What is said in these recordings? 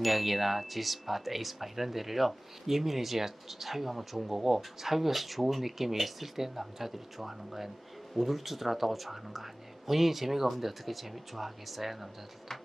공약이나 G스팟, A스팟 이런 데를요 예민해져야 사유하면 좋은 거고 사유에서 좋은 느낌이 있을 때 남자들이 좋아하는 건 우둘투둘하다고 좋아하는 거 아니에요. 본인이 재미가 없는데 어떻게 재미 좋아하겠어요 남자들도?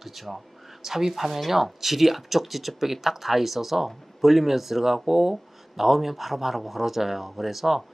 그렇죠 삽입하면요 질이 앞쪽 뒤쪽 벽이 딱 다 있어서 벌리면서 들어가고 나오면 바로바로 벌어져요. 그래서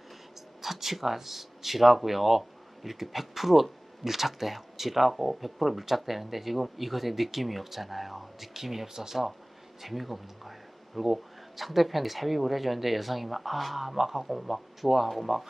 터치가 질하고요. 이렇게 100% 밀착돼요. 질하고 100% 밀착되는데 지금 이것에 느낌이 없잖아요. 느낌이 없어서 재미가 없는 거예요. 그리고 상대편이 삽입을 해주는데 여성이 막, 아, 막 하고, 막 좋아하고, 막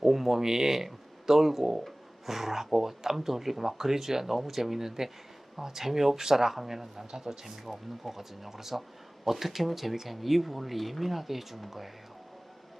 온몸이 떨고, 부르르하고, 땀도 흘리고, 막 그래줘야 너무 재밌는데, 어, 재미없어라 하면은 남자도 재미가 없는 거거든요. 그래서 어떻게 하면 재밌게 하면 이 부분을 예민하게 해주는 거예요.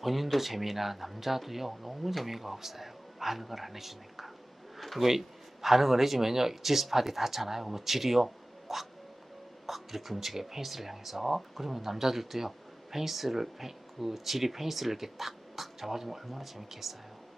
본인도 재미나 남자도요, 너무 재미가 없어요. 반응을 안 해주니까. 그리고 이 반응을 해주면요 지스팟이 닿잖아요. 그러면 질이요 콱, 콱 이렇게 움직여요 페이스를 향해서. 그러면 남자들도요 페이스를 페- 그 질이 페이스를 이렇게 탁 탁 잡아주면 얼마나 재밌겠어요